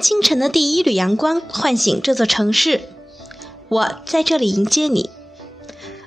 清晨的第一缕阳光唤醒这座城市。我在这里迎接你。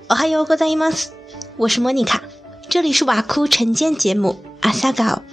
おはようございます。我是莫妮卡，这里是瓦库晨间节目阿萨高。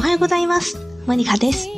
おはようございます。莫妮卡です。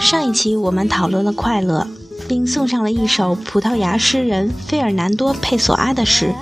上一期我们讨论了快乐，并送上了一首葡萄牙诗人费尔南多·佩索阿的诗：“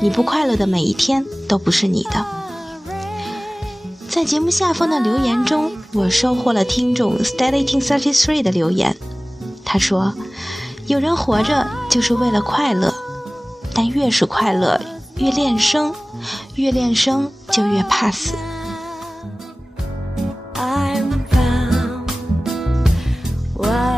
你不快乐的每一天都不是你的。”在节目下方的留言中，我收获了听众 Steady Thirty Three 的留言。他说：“有人活着就是为了快乐，但越是快乐。” 越练声，越练声就越怕死。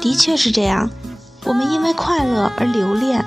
的确是这样，我们因为快乐而留恋，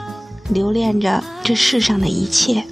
留恋着这世上的一切。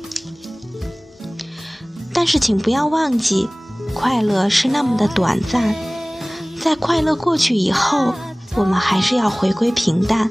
但是，请不要忘记，快乐是那么的短暂，在快乐过去以后，我们还是要回归平淡，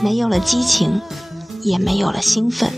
没有了激情。也没有了兴奋，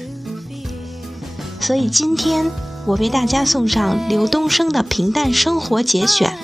所以今天我为大家送上刘东升的《平淡生活》节选，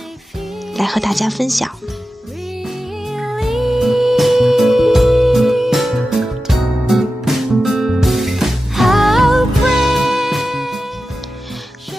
来和大家分享。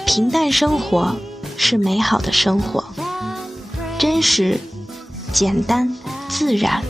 平淡生活是美好的生活，真实、简单、自然。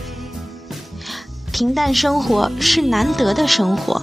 平淡生活是难得的生活，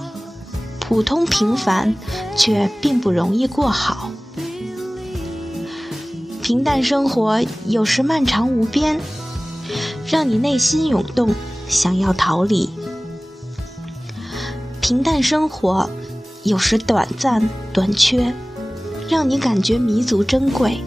普通平凡却并不容易过好。平淡生活有时漫长无边，让你内心涌动，想要逃离。平淡生活有时短暂短缺，让你感觉弥足珍贵。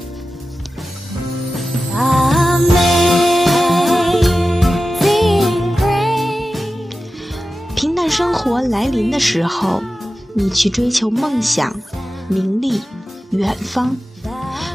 生活来临的时候，你去追求梦想、名利、远方，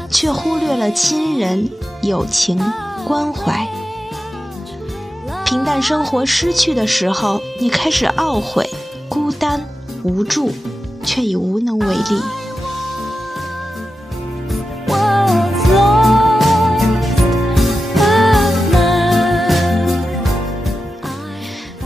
却忽略了亲人、友情、关怀。平淡生活失去的时候，你开始懊悔、孤单、无助，却已无能为力。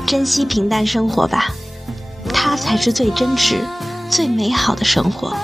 珍惜平淡生活吧，它才是最真实、最美好的生活。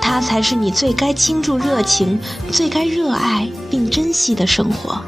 它才是你最该倾注热情、最该热爱并珍惜的生活。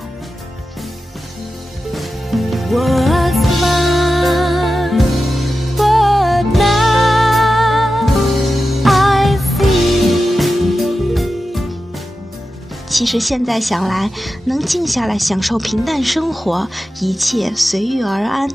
其实现在想来，能静下来享受平淡生活，一切随遇而安，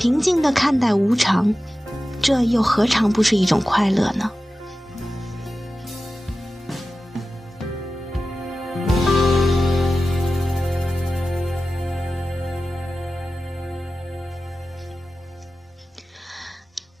平静地看待无常，这又何尝不是一种快乐呢？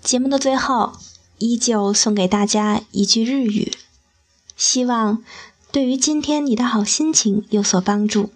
节目的最后，依旧送给大家一句日语，希望。对于今天你的好心情有所帮助。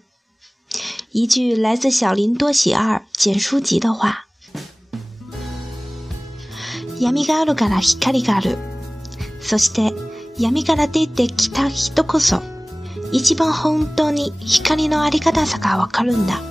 一句来自小林多喜二简书籍的话：“闇があるから光がある。そして闇から出てきた人こそ一番本当に光のあり方さがわかるんだ。”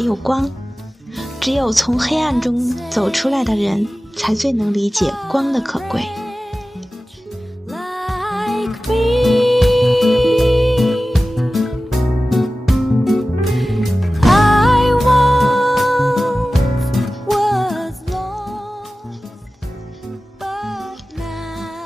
有影。才有光，只有从黑暗中走出来的人，才最能理解光的可贵。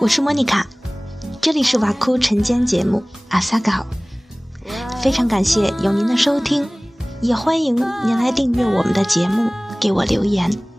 我是莫妮卡，这里是瓦库晨间节目阿萨高，非常感谢有您的收听。也欢迎您来订阅我们的节目，给我留言。